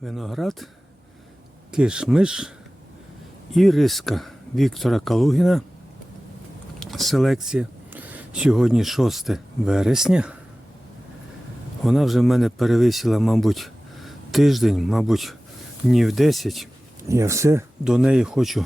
Виноград, кишмиш і риска Віктора Калугіна. Селекція. Сьогодні 6 вересня. Вона вже в мене перевисіла, мабуть, тиждень, мабуть, днів 10. Я все до неї хочу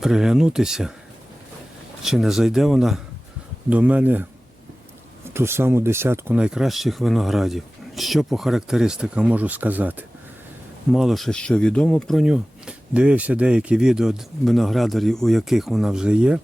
приглянутися, чи не зайде вона до мене в ту саму десятку найкращих виноградів. Що по характеристикам можу сказати? Мало ще що відомо про нього. Дивився деякі відео виноградарів, у яких вона вже є.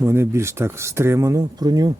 Вони більш так стримано про нього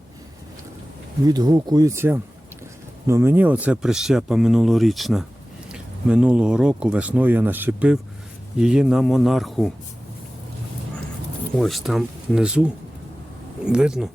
відгукуються. Ну мені оце прищепа минулорічна. Минулого року весною я нащепив її на монарху. Ось там внизу видно,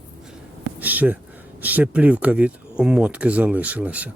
ще, ще плівка від омотки залишилася.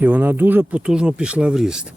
І вона дуже потужно пішла в ріст.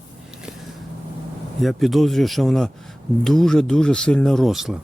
Я підозрюю, що вона дуже-дуже сильно росла.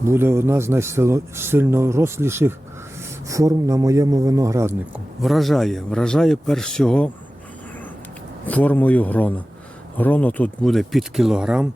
Буде одна з найсильно росліших форм на моєму винограднику. Вражає, вражає перш всього формою грона. Гроно тут буде під кілограм,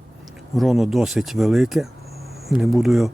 гроно досить велике. Не буду його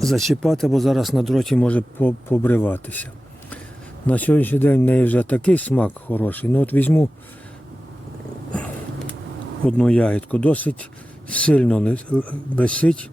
зачіпати, бо зараз на дроті може побриватися. На сьогоднішній день в неї вже такий смак хороший. Ну от візьму одну ягідку, досить сильно висить,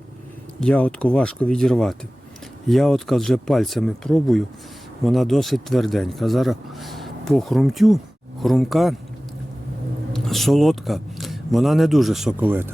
ягодку важко відірвати. Ягодка вже пальцями пробую, вона досить тверденька. Зараз по хрумтю, хрумка солодка, вона не дуже соковита.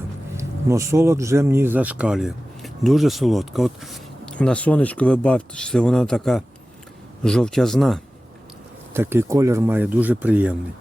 але солод вже мені зашкалює. Дуже солодка. От на сонечку ви бачите, вона така жовтязна. Такий колір має дуже приємний.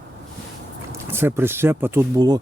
Це прищепа тут було.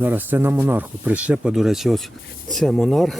Зараз це на монарху. Прищепа, до речі, ось це монарх.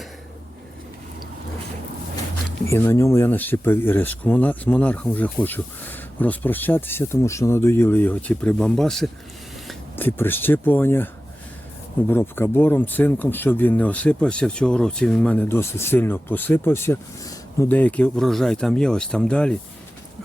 І на ньому я нащепив іриску. З монархом вже хочу розпрощатися, тому що надоїли його ті прибамбаси, ті прищипування, обробка бором, цинком, щоб він не осипався. В цього році він в мене досить сильно посипався. Ну, деякий врожай там є, ось там далі.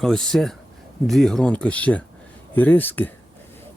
А ось це дві гронки ще іриски.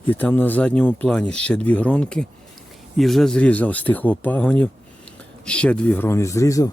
І там на задньому плані ще дві гронки. І вже зрізав з тих пагонів. Ще дві грони зрізав.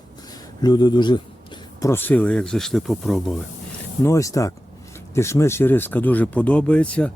Люди дуже просили, як зайшли, попробували. Ну ось так. Кишмиш і риска дуже подобається.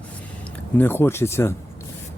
Не хочеться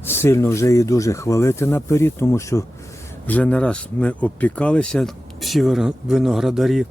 сильно вже її дуже хвалити наперед, тому що вже не раз ми обпікалися, всі виноградарі.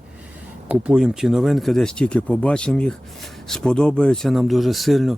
Купуємо ті новинки, десь тільки побачимо їх. Сподобаються нам дуже сильно.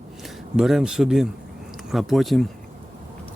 Беремо собі, а потім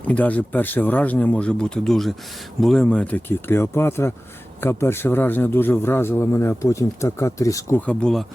і навіть перше враження може бути дуже. Були в мене такі Клеопатра, яка перше враження дуже вразила мене, а потім така тріскуха була.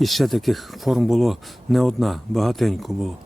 І ще таких форм було не одна, багатенько було.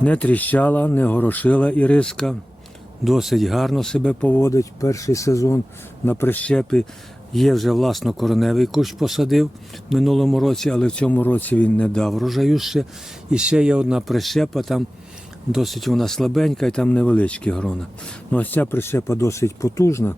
Не тріщала, не горошила іриска. Досить гарно себе поводить перший сезон на прищепі. Є вже власно кореневий кущ посадив в минулому році, але в цьому році він не дав врожаю ще. І ще є одна прищепа, там досить вона слабенька і там невеличкі грона. Ну, ось ця прищепа досить потужна.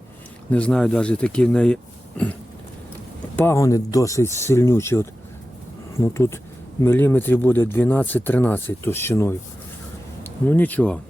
Не знаю, навіть такі в неї пагони досить сильнючі. От, ну, тут міліметрів буде 12-13 товщиною. Ну нічого.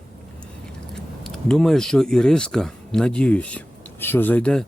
Думаю, що і риска, надіюсь, що зайде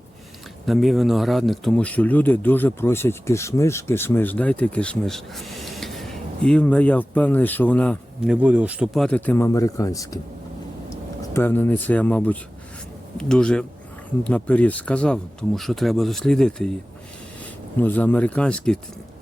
на мій виноградник, тому що люди дуже просять кишмиш, кишмиш, дайте кишмиш. І я впевнений, що вона не буде уступати тим американським. Впевнений, це я, мабуть, дуже наперед сказав, тому що треба дослідити її. Ну, за американські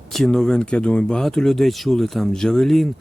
ті новинки, я думаю, багато людей чули, там Джавелін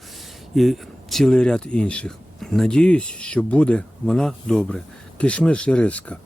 і цілий ряд інших. Надіюсь, що буде вона добре. Кишмиш і риска.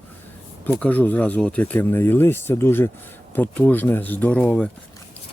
Покажу зразу, от яке в неї листя дуже потужне, здорове.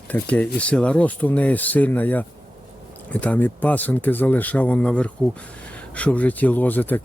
Таке і сила росту в неї сильна. Я і там і пасинки залишав он наверху, щоб вже ті лози так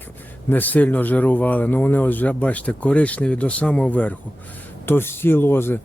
не сильно жирували. Ну вони ось бачите, коричневі до самого верху. Товсті лози,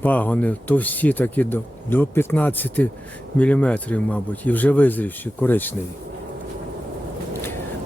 пагони, товсті такі до, до 15 мм, мабуть, і вже визрівші, коричневі.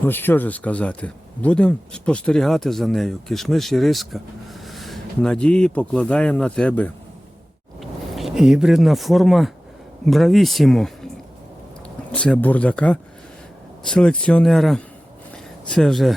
Ну що ж сказати, будемо спостерігати за нею. Кишмиш і риска. Надії покладаємо на тебе. Гібридна форма Бравісімо. Це бурдака селекціонера. Це вже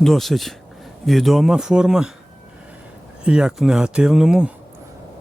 досить відома форма, як в негативному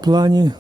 плані.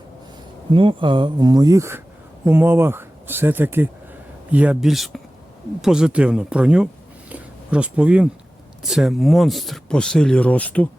Ну, а в моїх умовах все-таки я більш позитивно про нього розповім. Це монстр по силі росту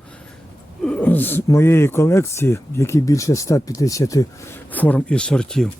з моєї колекції, в якій більше 150 форм і сортів.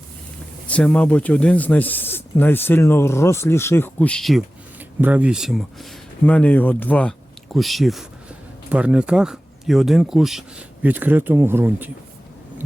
Це, мабуть, один з най... найсильно росліших кущів Бравісімо. У мене його два кущі в парниках і один кущ в відкритому ґрунті.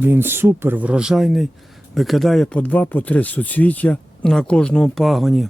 Він супер врожайний, викидає по два, по три суцвіття на кожному пагоні.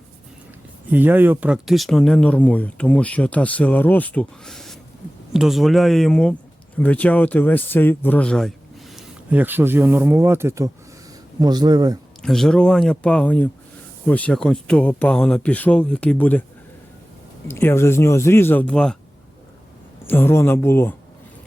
І я його практично не нормую, тому що та сила росту дозволяє йому витягувати весь цей врожай. Якщо ж його нормувати, то можливе жирування пагонів. Ось як ось того пагона пішов, який буде. Я вже з нього зрізав два грона було.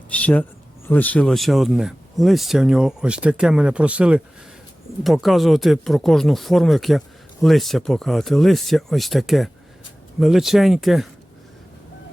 Ще лишилося одне. Листя в нього ось таке. Мене просили показувати про кожну форму, як я листя показувати. Листя ось таке величеньке,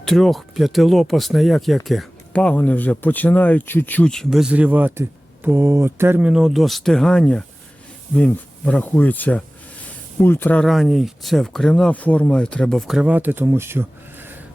трьох, п'ятилопасне, як яке. Пагони вже починають чуть-чуть визрівати. По терміну достигання він рахується ультраранній. Це вкривна форма, і треба вкривати, тому що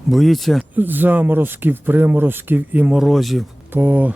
боїться заморозків, приморозків і морозів. По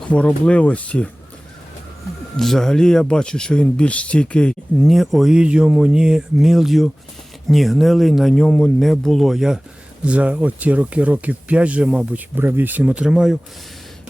хворобливості взагалі я бачу, що він більш стійкий. Ні оїдіуму, ні мілдю, ні гнилий на ньому не було. Я за от ті роки, років 5 вже, мабуть, бравісімо тримаю,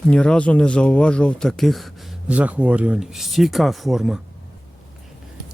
ні разу не зауважував таких захворювань. Стійка форма.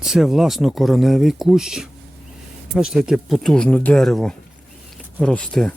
Це власнокороневий кущ. Бачите, яке потужне дерево росте.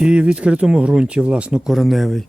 І в відкритому ґрунті власнокореневий.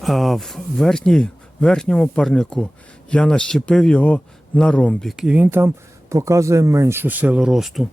А в верхній, верхньому парнику я нащепив його на ромбік. І він там показує меншу силу росту,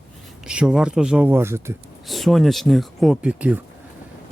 що варто зауважити. Сонячних опіків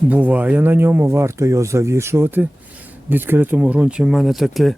буває на ньому, варто його завішувати. В відкритому ґрунті в мене таке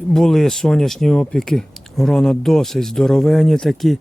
були сонячні опіки. Грона досить здоровені такі,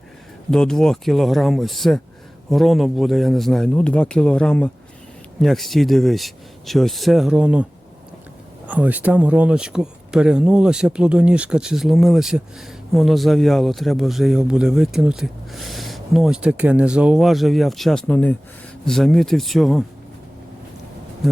до 2 кг. Ось Це гроно буде, я не знаю, ну 2 кг, як стій дивись. Чи ось це гроно. А ось там гроночко перегнулося плодоніжка чи зломилося, воно зав'яло, треба вже його буде викинути. Ну ось таке не зауважив, я вчасно не замітив цього.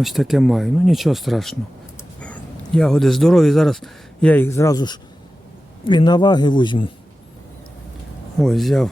Ось таке маю. Ну нічого страшного. Ягоди здорові, зараз я їх зразу ж і на ваги візьму. Ось взяв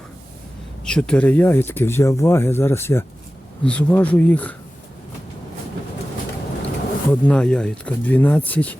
чотири ягідки, взяв ваги, зараз я зважу їх. Одна ягідка 12.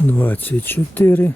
24.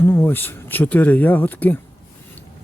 Ну ось 4 ягодки.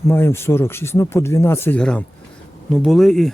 Маємо 46, ну по 12 грам. Ну були і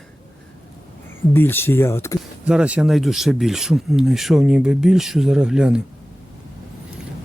більші ягодки. Зараз я знайду ще більшу. Знайшов ніби більшу, зараз гляну.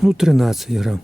Ну 13 грам.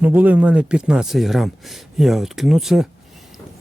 Ну були в мене 15 грам ягодки. Ну це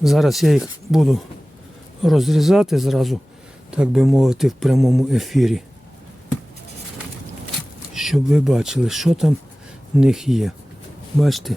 зараз я їх буду розрізати зразу, так би мовити, в прямому ефірі. Щоб ви бачили, що там в них є. Бачите,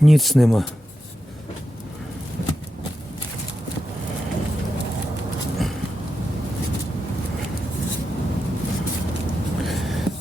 ніц нема.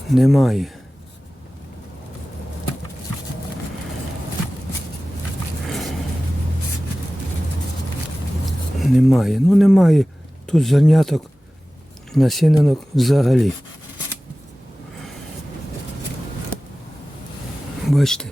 Немає. Немає. Ну немає. Тут зерняток, насінинок взагалі. Бачите?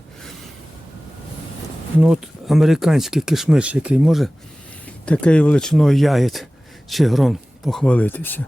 Ну от американський кишмиш, який може такою величиною ягід чи грон похвалитися.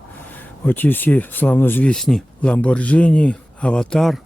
Оті всі славнозвісні Lamborghini, Аватар.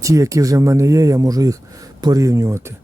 Ті, які вже в мене є, я можу їх порівнювати.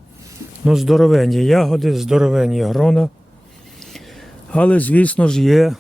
Ну, здоровенні ягоди, здоровенні грона. Але, звісно ж, є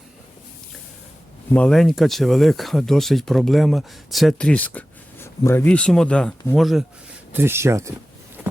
маленька чи велика досить проблема. Це тріск. Бравісімо, да, може тріщати.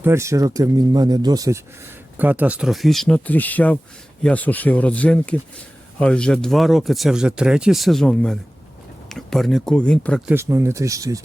Перші роки він в мене досить катастрофічно тріщав. Я сушив родзинки. А вже два роки, це вже третій сезон в мене. в парнику він практично не тріщить.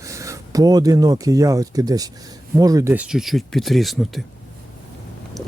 Поодинокі ягодки десь можуть десь чуть-чуть підтріснути.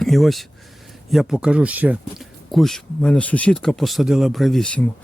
І ось я покажу ще кущ. У мене сусідка посадила бравісіму.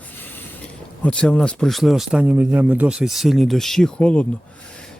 Оце в нас пройшли останніми днями досить сильні дощі, холодно.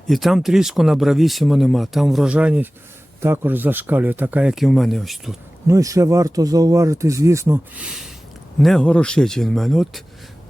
І там тріску на бравісімо нема. Там врожайність також зашкалює, така, як і в мене ось тут. Ну і ще варто зауважити, звісно, не горошить він мене. От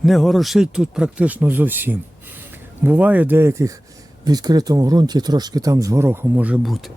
не горошить тут практично зовсім. Буває деяких в відкритому ґрунті трошки там з горохом може бути.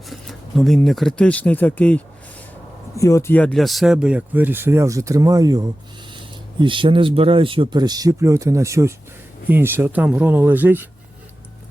Ну він не критичний такий. І от я для себе, як вирішив, я вже тримаю його і ще не збираюся його перещіплювати на щось інше. От там гроно лежить.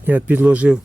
Я підложив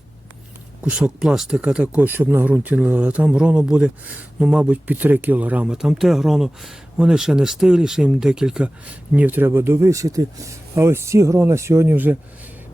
кусок пластика такого, щоб на ґрунті не лежало. Там гроно буде, ну, мабуть, під 3 кг. Там те гроно, вони ще не стиглі, ще їм декілька днів треба довисіти. А ось ці грона сьогодні вже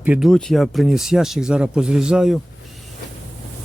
підуть. Я приніс ящик, зараз позрізаю.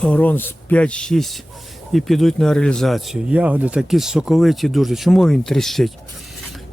Грон з 5-6 і підуть на реалізацію. Ягоди такі соковиті дуже. Чому він тріщить?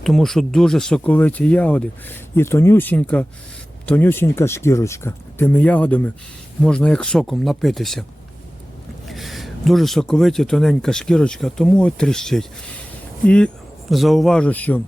Тому що дуже соковиті ягоди і тонюсінька, тонюсінька шкірочка. Тими ягодами можна як соком напитися. Дуже соковиті, тоненька шкірочка, тому от тріщить. І зауважу, що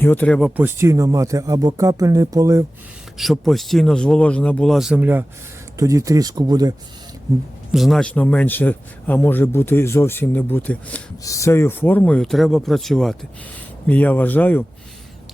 його треба постійно мати або капельний полив, щоб постійно зволожена була земля, тоді тріску буде значно менше, а може бути і зовсім не бути. З цією формою треба працювати. І я вважаю,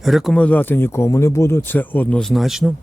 рекомендувати нікому не буду, це однозначно.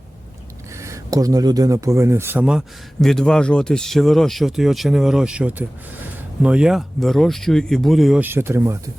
Кожна людина повинна сама відважуватись, чи вирощувати його, чи не вирощувати. Но я вирощую і буду його ще тримати.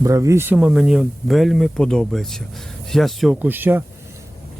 Бравісімо мені вельми подобається. Я з цього куща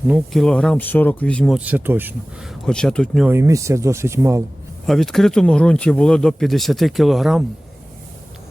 ну, кілограм 40 візьму, це точно. Хоча тут в нього і місця досить мало. А в відкритому ґрунті було до 50 кілограм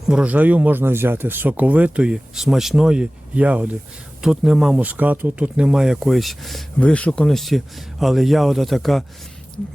врожаю можна взяти соковитої, смачної ягоди. Тут нема мускату, тут немає якоїсь вишуканості, але ягода така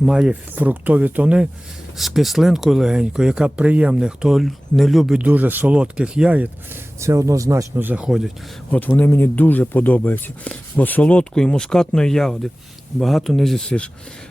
має фруктові тони з кислинкою легенькою, яка приємна. Хто не любить дуже солодких ягід, це однозначно заходить. От вони мені дуже подобаються. Бо солодкої, мускатної ягоди багато не з'їсиш.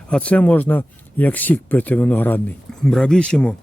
А це можна як сік пити виноградний. Бравісімо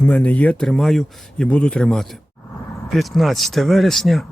в мене є, тримаю і буду тримати. 15 вересня.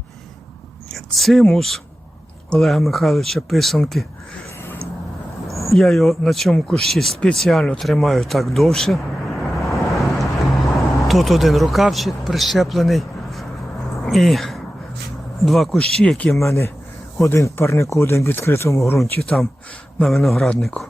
Цимус Олега Михайловича Писанки. Я його на цьому кущі спеціально тримаю так довше. Тут один рукавчик прищеплений і два кущі, які в мене один в парнику, один в відкритому ґрунті, там на винограднику.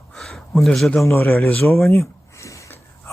Вони вже давно реалізовані.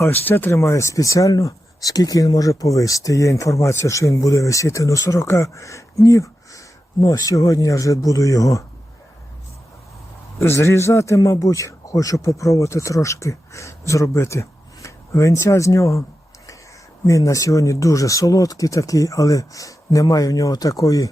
А ось це тримаю спеціально, скільки він може повисити. Є інформація, що він буде висіти до 40 днів. Ну, сьогодні я вже буду його зрізати, мабуть. Хочу попробувати трошки зробити венця з нього. Він на сьогодні дуже солодкий такий, але немає в нього такої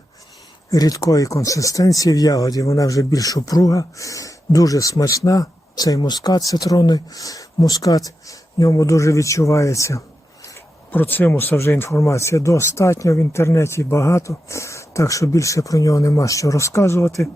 рідкої консистенції в ягоді. Вона вже більш упруга, дуже смачна. Цей мускат, цитронний мускат, в ньому дуже відчувається. Про цимуса вже інформація достатньо в інтернеті багато, так що більше про нього нема що розказувати.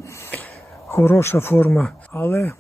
Хороша форма, але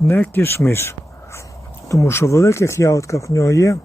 не кішмиш. Тому що в великих ягодках в нього є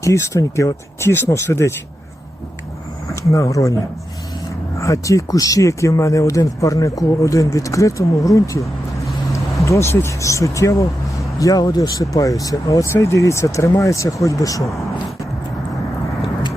тістоньки, от тісно сидить на гроні. А ті кущі, які в мене один в парнику, один в відкритому ґрунті, досить суттєво ягоди осипаються. А оцей, дивіться, тримається хоч би що.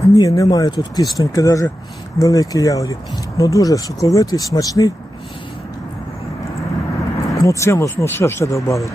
Ні, немає тут кістоньки, навіть великі ягоді. Ну дуже соковитий, смачний. Ну цимус, ну що ще додати?